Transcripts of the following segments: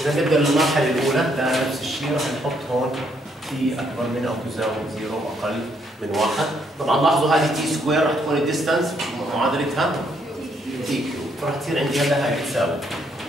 إذا نبدا بالمرحله الأولى لا نفس الشيء راح نحط هون t أكبر من أو تساوي zero أقل من واحد. طبعا لاحظوا هذه t square راح تكون ال distance معادلتها t cube فراح تصير عندي هلا هاي بتساوي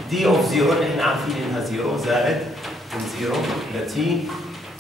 d of zero اللي إحنا عارفين إنها zero زائد من zero ل t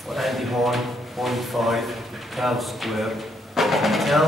وعندي هون 0.5 tau square d tau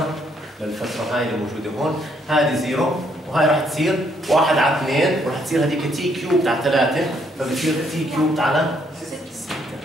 للفترة هاي اللي موجودة هون. هذه zero وهاي راح تصير واحد على اثنين وراح تصير هذيك t cube على ثلاثة. فبتصير t cube على ستة.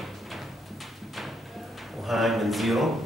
وهاي من zero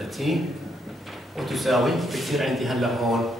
ل t وتساوي بتصير عندي هلا هون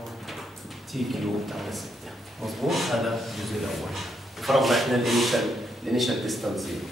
t cube على ستة. مضبوط هذا الجزء الأول. فرضنا إحنا ال initial ال initial distance zero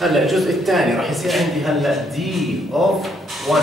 هلا الجزء الثاني راح يصير عندي هلا d of 1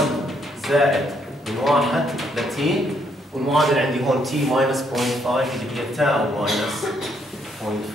زائد من واحد ل t والمعادل عندي هون t minus 0.5 اللي هي tau minus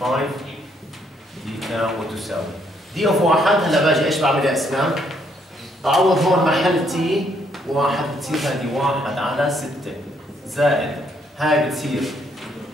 0.5 d tau وتساوي. d of واحد هلا باجي إيش بعمل يا إسلام؟ بعوض هون محل t واحد بتصير هذه واحد على ستة. زائد هاي بتصير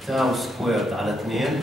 tau squared على 2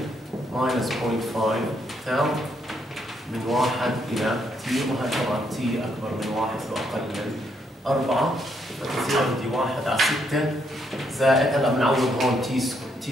minus 0.5 tau من واحد إلى t وهي طبعا t أكبر من واحد وأقل من أربعة فتصير عندي واحد على ستة زائد هلا بنعوض هون t squ- t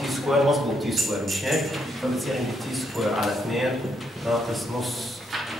t square مضبوط t square مش هيك؟ فبصير عندي t square على اثنين ناقص نص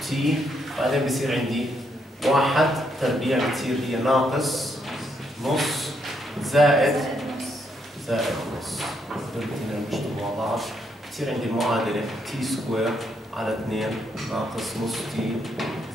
t بعدين بصير عندي واحد تربيع بتصير هي ناقص نص زائد زائد نص. دول الاثنين بيشتغلوا مع بعض. بتصير عندي المعادلة t square على 2 ناقص نص t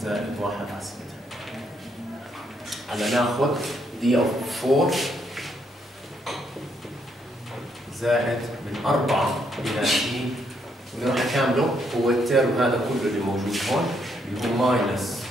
زائد 1 على 6 هلا ناخذ d of 4 زائد من 4 إلى t اللي راح هو ال term هذا كله اللي موجود هون اللي هو minus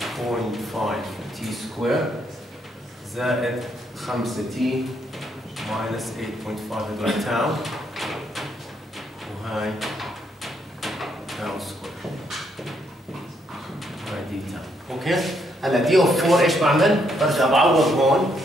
0.5 t square زائد 5 T minus 8.5 هذول tau وهاي tau square هاي D tau okay هلا D of 4 إيش بعمل؟ برجع بعوض هون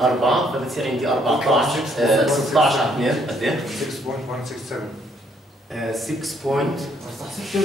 4 فبتصير عندي 14 آه، 16 على 2 قد إيه؟ 6.167 آه، 6 point صح 6 و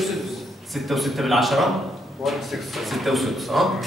6 و6 بالعشرة 167 6 و6 آه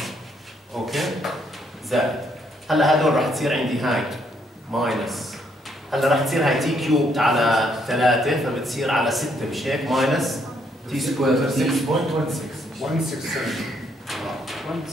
okay زائد هلا هدول راح تصير عندي هاي minus هلا راح تصير هاي T cube على 3 فبتصير على 6 مش هيك؟ minus T square 6.16 167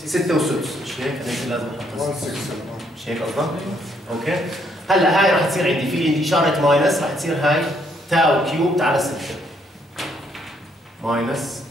6 وسدس مش هيك أنا لازم أحط 167 مش هيك قصدك؟ okay. هلأ هاي راح تصير عندي. في عندي إشارة minus راح تصير هاي tau cube على 6 minus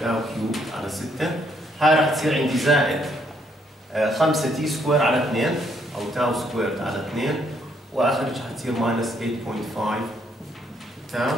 tau cube على 6 هاي راح تصير عندي زائد 5 T square على 2 أو tau square على 2 واخر شيء حتصير minus 8.5 tau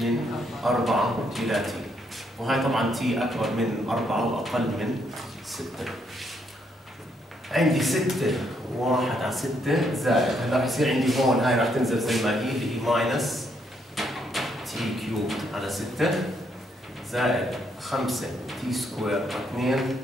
من 4 إلى T. وهاي طبعا T أكبر من 4 وأقل من 6 عندي 6 واحد على 6 زائد. هلا رح يصير عندي هون. هاي رح تنزل زي ما هي. اللي هي minus T cube على 6 زائد 5 T square على 2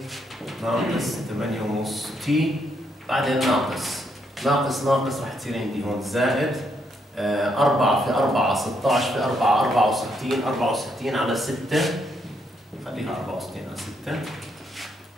ناقص 8 ونص T بعدين ناقص. ناقص ناقص رح تصير عندي هون. زائد 4 في 4 16 في 4 64 64 على 6 خليها 64 على 6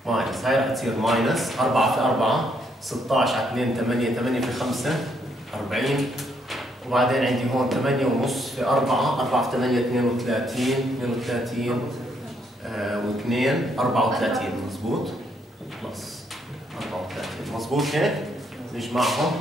minus. هاي رح تصير ماينس. 4 في 4 16 على 2 8 8 في 5 40 وبعدين عندي هون 8 ونص في 4 4 في 8 32 32 و2 34 مضبوط plus 34 مضبوط هيك؟ نجمعهم.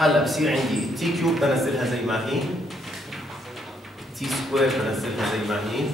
هلا بصير عندي T cube بنزلها زي ما هي. T square بنزلها زي ما هي.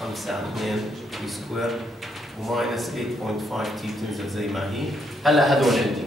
5 على 2 T square و minus 8.5 تي تنزل زي ما هي. هلا هدول عندي.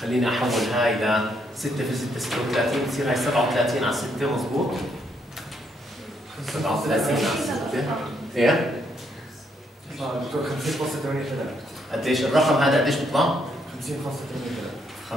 خليني أحول هاي ل 6 في 6 36 بتصير هاي 37 على 6 مضبوط 37 على 6 إيه؟ دكتور 50.83 قديش؟ الرقم هذا قديش بيطلع؟ 50.83 50.8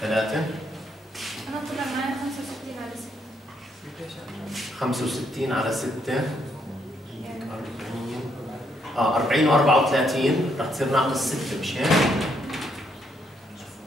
3 أنا طلع معي 65 على 6 65 على 6 40 آه 40 و34 رح تصير ناقص 6 مش هيك؟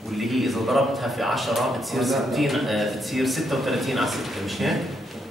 واللي هي إذا ضربتها في 10 بتصير 60 آه، بتصير 36 على 6 مش هيك؟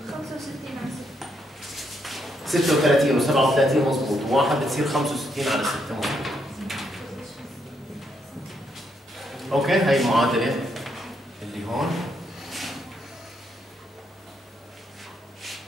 65 على 36 و37 مضبوط وواحد بتصير 65 على 6 مضبوط أوكي هاي المعادلة اللي هون.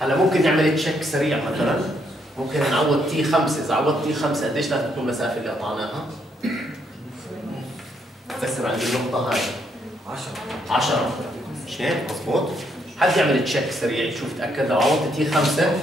هلا ممكن نعمل check سريع مثلا. ممكن نعوض T 5 إذا عوضت T 5 قديش لازم تكون المسافه اللي قطعناها؟ تذكر عند النقطة هاي. 10 10 مش هيك مضبوط حد يعمل check سريع يشوف يتاكد لو عوضت T 5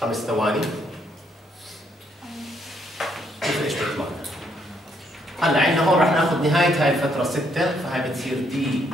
خمس ثواني. شوف إيش بيطلع. هلا عندنا هون رح ناخذ نهاية هاي الفترة 6 فهاي بتصير D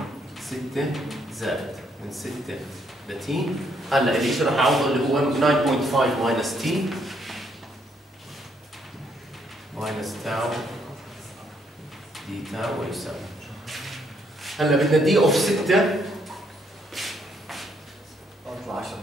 6 زائد من 6 ل T هلا اللي رح أعوضه اللي هو 9.5 minus T minus tau D tau ويساوي هلا بدنا D of 6 اطلع 10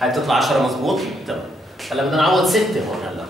هاي بتطلع 10 مضبوط تمام. هلا بدنا نعوض 6 هون هلا.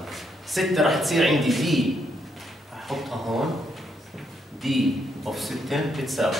6 رح تصير عندي دي هون. دي اوف 6 بتساوي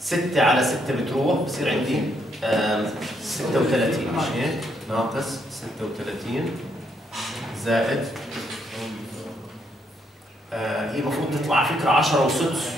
6 على 6 بتروح بصير عندي آم، 36 مش هيك؟ ناقص 36 زائد آه هي المفروض تطلع على فكرة 10 وسدس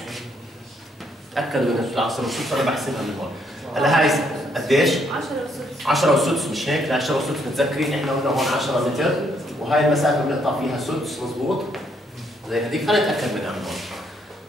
تأكدوا إنها تطلع 10 وسدس أنا بحسبها من هون. هلا هاي قديش؟ 10 وسدس 10 وسدس مش هيك؟ لا 10 وسدس متذكرين إحنا قلنا هون 10 متر وهاي المسافة بنقطع فيها سدس مضبوط زي هذيك خلينا نتأكد منها من هون.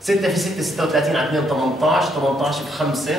6 في 6 36 على 2 18 18 في 5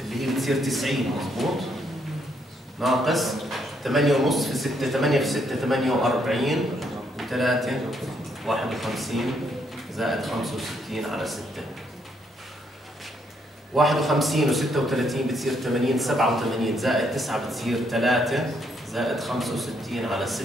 اللي هي بتصير 90 مضبوط ناقص 8 ونص في 6 8 في 6 48 و3 51 زائد 65 على 6 51 و36 بتصير 80 87 زائد 9 بتصير 3 زائد 65 على 6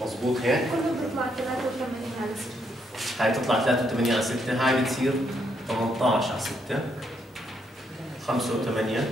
مضبوط هيك كله بيطلع 83 على 6 هاي تطلع 83 على 6 هاي بتصير 18 على 6 5 و8 83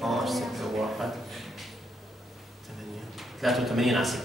13 6 1 8 83 على 6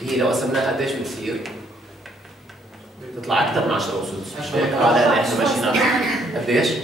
اللي هي لو قسمناها قديش بتصير؟ بتطلع أكثر من 10 وسدس مش هيك؟ هذا اللي إحنا ماشيين عليه قديش؟ 13.8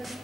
بس 3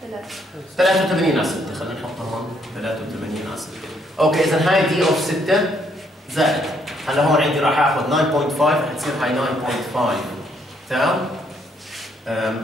83 على 6 خلينا نحطها هون 83 على 6 okay اذا هاي D of 6 زائد. هلا هون عندي راح أخذ 9.5 رح تصير هاي 9.5 tau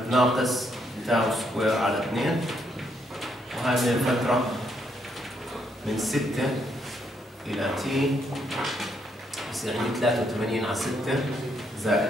ناقص tau square على 2 وهاي من الفترة من 6 إلى T بصير عندي 83 على 6 زائد.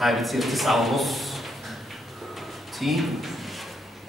هاي بتصير 9 ونص T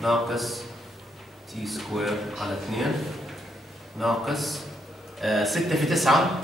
ناقص T square على 2 ناقص 6 في 9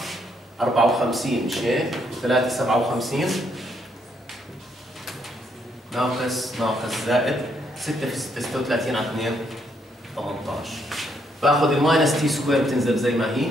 54 مش هيك؟ 3 57 ناقص ناقص زائد 6 في 6 36 على 2 18 باخذ ال minus T square بتنزل زي ما هي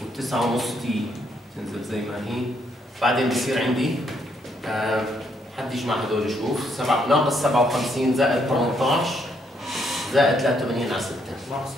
والتسعة ونص T تنزل زي ما هي. بعدين بصير عندي آه حد يجمع هدول يشوف سبعة ناقص 57 زائد 18 زائد 83 على 6 ناقص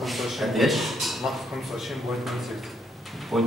25 قديش؟ ناقص 25.16 0.16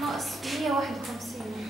ناقص 151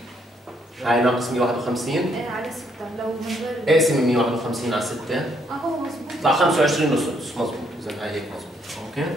هاي ناقص 151 إيه، على 6 لو من غير اقسم 151 على 6 آه هو مظبوط يطلع 25 ونص مضبوط اذا هاي هيك مضبوط أوكي.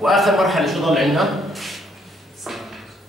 وآخر مرحلة شو ضل عندنا؟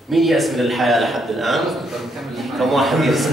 مين يأس من الحياة لحد الآن؟ كم واحد يأس؟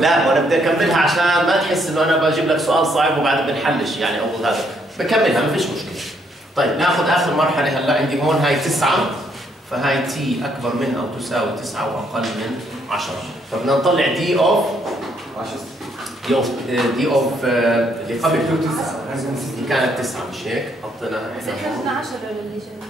لا وأنا بدي أكملها عشان ما تحس إنه أنا بجيب لك سؤال صعب وبعدين بنحلش يعني أو هذا بكملها ما فيش مشكلة طيب ناخذ آخر مرحلة هلأ عندي هون هاي تسعة فهاي T أكبر من أو تساوي تسعة وأقل من 10 فبدنا نطلع D of 10 D of D of اللي قبل 6 و9 D كانت تسعة مش هيك؟ حطيناها إحنا إحنا هون. بدنا 10 للي جاي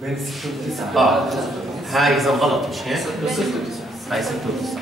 بين 6 و9 آه. هاي إذا غلط مش هيك؟ هاي 6 و9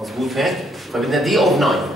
مضبوط هيك؟ فبدنا D of 9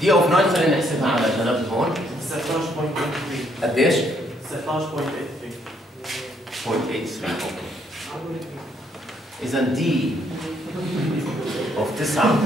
D of 9 خلينا نحسبها على جنب هون. 16.83 قديش؟ 16.83 0.83 okay اذا D of 9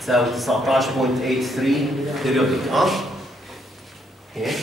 تساوي 19.83 periodic آه؟ هيك؟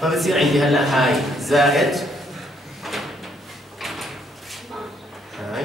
فبصير عندي هلا هاي. زائد. هاي.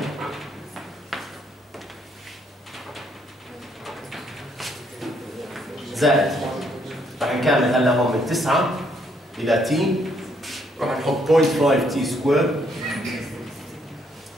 زائد. راح نكمل هلا هون من 9 إلى T راح نحط 0.5 T square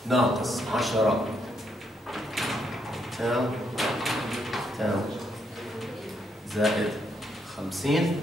ناقص 10 tau. tau. زائد 50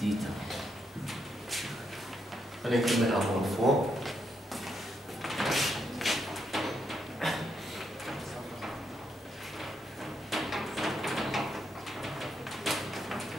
D tau. خلينا نكملها هون فوق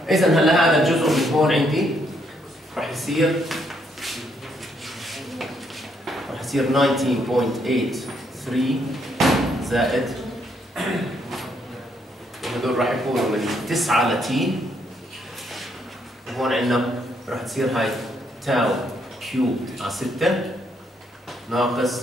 إذا هلا هذا الجزء من هون عندي. راح يصير راح يصير 19.83 زائد وهذول راح يكونوا من 9 ل تي وهون عندنا راح تصير هاي tau cube على 6 ناقص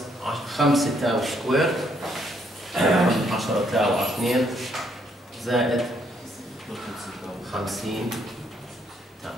5 tau square 10 tau على 2 زائد 50 tau.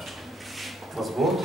مظبوط؟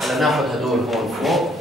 هلا ناخذ هدول هون فوق.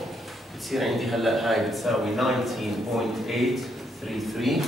بتصير عندي هلا هاي بتساوي 19.833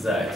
زائد.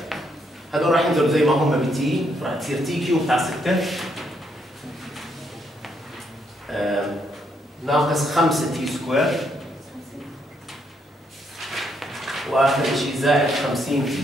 هدول راح ينزلوا زي ما هم ب t. راح تصير t cube تاع 6 ناقص 5 t square واخر شيء زائد 50 t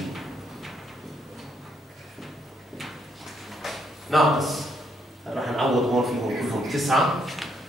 ناقص. راح نعوض هون فيهم كلهم 9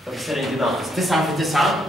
فبصير عندي ناقص 9 في 9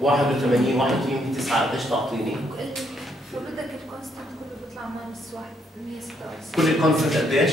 81 81 في 9 قديش تعطيني؟ فبدك ال constant كله بيطلع minus 1 146 كل ال constant قديش؟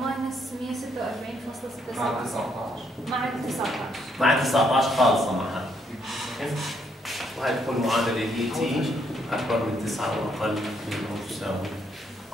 minus 146.66 مع 19 مع ال 19 مع 19 خالصة معها وهي تكون معادلة اللي هي t أكبر من 9 وأقل من أو تساوي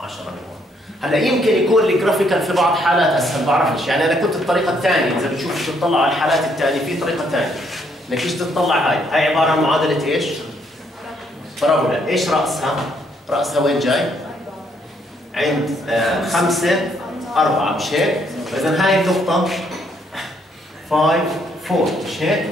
10 نقاط. هلأ يمكن يكون ال graphical في بعض حالات اسهل بعرفش. يعني أنا كنت الطريقة الثانية. إذا بتشوف شو تطلع على الحالات الثانية في طريقة ثانية. إنك إيش تطلع هاي؟ هاي عبارة عن معادلة إيش؟ parabola إيش رأسها؟ رأسها وين جاي؟ عند آه خمسة أربعة. مش هيك؟ فإذا هاي النقطة. 5 4 مش هيك؟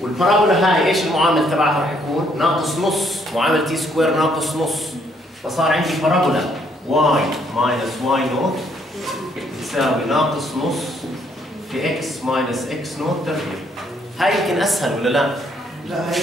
وال parabola هاي إيش المعامل تبعها راح يكون؟ ناقص نص معامل t square ناقص نص فصار عندي parabola y minus y nought تساوي ناقص نص في x minus x nought تربيع هاي يمكن أسهل ولا لا؟ لا هي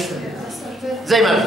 زي ما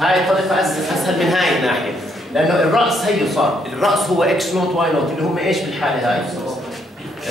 هاي الطريقة أسهل, أسهل من هاي الناحية لأنه الرأس هي صار الرأس هو x nought y nought اللي هم إيش بالحالة هاي؟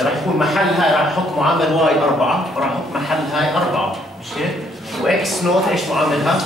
راح يكون محل هاي راح أحط معامل y أربعة وراح أحط محل هاي أربعة مش هيك؟ و x nought إيش معاملها؟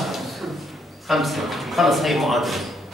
خمسة خلص هي معادلة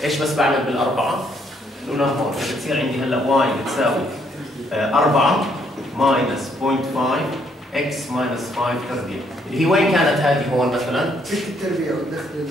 إيش بس بعمل بالأربعة؟ لونا هون بتصير عندي هلا y بتساوي آه، أربعة minus 0.5 x minus 5 تربيع اللي هي وين كانت هذه هون مثلا؟ ست التربيع والدخل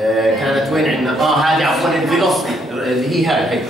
آه، كانت وين عندنا؟ آه هذه عفوا ال velocity اللي هي هاي هي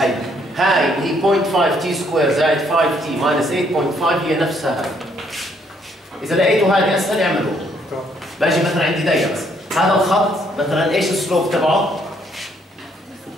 هي هاي هي 0.5 t square زائد 5 t minus 8.5 هي نفسها. هاي إذا لقيتوا هذه أسهل اعملوه باجي مثلا عندي دايره هذا الخط مثلا إيش ال slope تبعه؟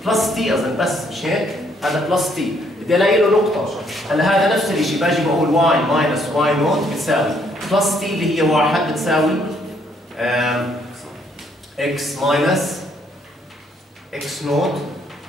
plus t اظن بس مش هيك؟ هذا plus t بدي ألاقي له نقطة. هلأ هذا نفس الشيء باجي بقول y minus y nought بتساوي. plus t اللي هي واحد بتساوي x minus x nought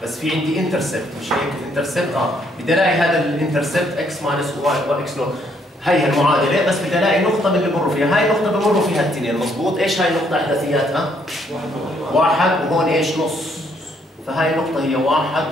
بس في عندي intercept مش هيك؟ intercept آه. بدي الاقي هذا ال intercept x minus y x nought هي المعادله بس بدي الاقي نقطة من اللي بمروا فيها. هاي النقطه بمروا فيها الاثنين مضبوط إيش هاي النقطة احداثياتها واحد وهون إيش؟ نص. فهاي النقطة هي واحد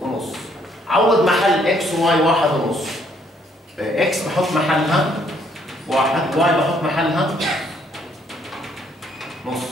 ونص. عوض محل x و y واحد ونص. x بحط محلها واحد y بحط محلها نص.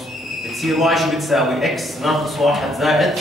بتصير y شو بتساوي؟ x ناقص واحد زائد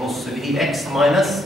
نص اللي هي x minus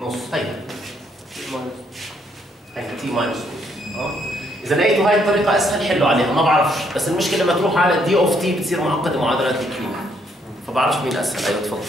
نص. هي هي t minus نص آه. إذا لقيتوا هاي الطريقة أسهل حلوا عليها ما بعرفش. بس المشكلة لما تروح على ال d of t بتصير معقدة معادلات ال cube فبعرفش مين اسهل أيوه تفضل.